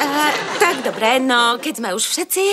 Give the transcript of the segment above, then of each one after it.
Uh, tak dobre, no keď sme už všetci,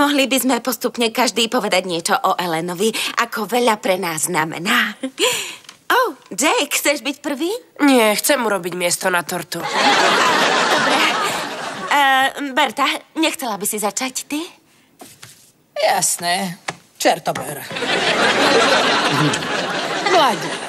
mohli by sme postupne každý povedať niečo o Elenovi, ako veľa pre nás znamená. Oh, Jake, chceš byť prvý? Nie, chcem urobiť miesto na tortu. Dobre. Uh, Berta, nechcela by si začať ty? Jasné. Čertober. Mladík.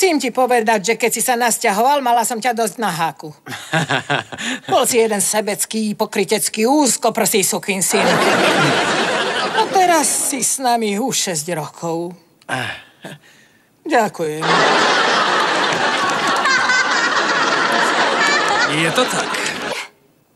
Musím ti povedať, že keď si sa nasťahoval, mala som ťa dosť na háku. Bol si jeden sebecký, pokrytecký, úzkoprsý sukín syn. No teraz si s nami už 6 rokov. Ďakujem. Je to tak.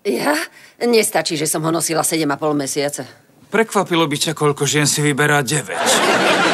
Ja? Nestačí, že som ho nosila 7,5 mesiace. Prekvapilo by ťa, koľko žien si vyberá 9.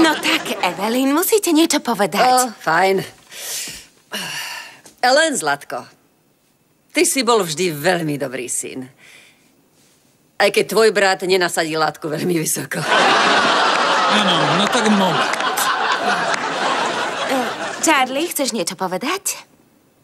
No tak, Evelyn, musíte niečo povedať. fajn. Ellen, Zlatko, ty si bol vždy veľmi dobrý syn. Aj keď tvoj brat nenasadí látku veľmi vysoko. Áno, no tak moment. Charlie, chceš niečo povedať?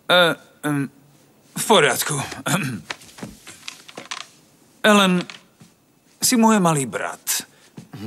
Uh, um, v poriadku. Ellen, si môj malý brat.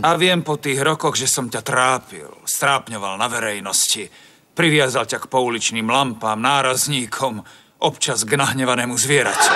A viem po tých rokoch, že som ťa trápil, strápňoval na verejnosti, priviazal ťa k pouličným lampám, nárazníkom, občas k nahnevanému zvieraťu.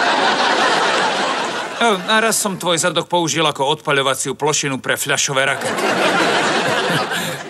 A raz som tvoj zadok použil ako odpaľovaciu plošinu pre fľašové rakety.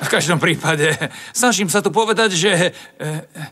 V každom prípade snažím sa tu povedať, že e,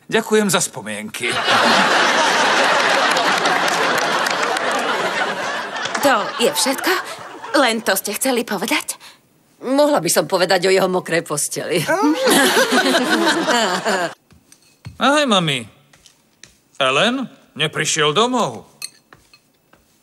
ďakujem za spomienky. To je všetko? Len to ste chceli povedať? Mohla by som povedať o jeho mokrej posteli. Ahoj, mami. Ellen neprišiel domov.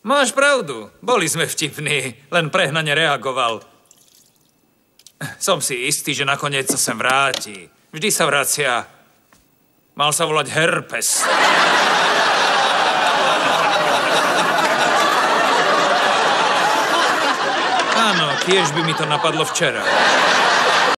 Máš pravdu, boli sme vtipní, len prehnane reagoval. Som si istý, že nakoniec sa sem vráti. Vždy sa vracia. Mal sa volať Herpes. Áno, tiež by mi to napadlo včera.